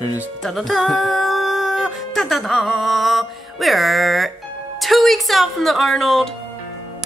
We just Da da da da da da. We're two weeks out from the Arnold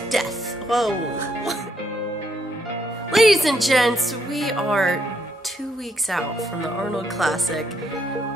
death. Whoa. Ladies and gents, we are two weeks out from the Arnold Classic,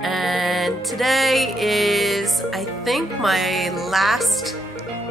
and today is, I think, my last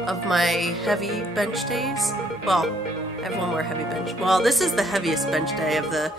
of my heavy bench days. Well, I have one more heavy bench. Well, this is the heaviest bench day of the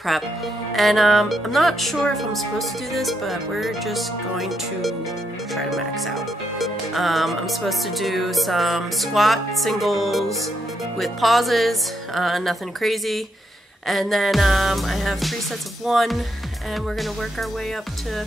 prep. And um, I'm not sure if I'm supposed to do this, but we're just going to try to max out. Um, I'm supposed to do some squat singles with pauses, uh, nothing crazy. And then um, I have three sets of one, and we're gonna work our way up to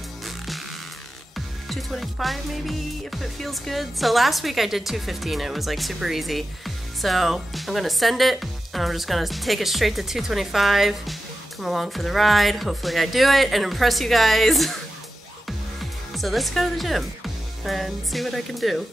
225 maybe, if it feels good. So last week I did 215, it was like super easy. So I'm gonna send it, and I'm just gonna take it straight to 225, come along for the ride. Hopefully I do it and impress you guys. so let's go to the gym and see what I can do.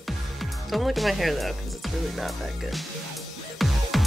Don't look at my hair though, because it's really not that good.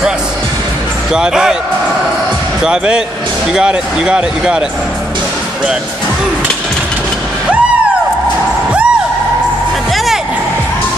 Press. Drive ah. it. Drive it. You got it. You got it. You got it. Rack.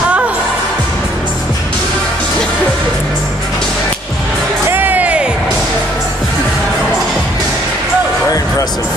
Oh. hey. Very impressive.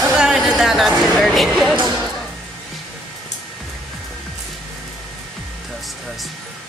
I'm glad I did that not 230. test, test.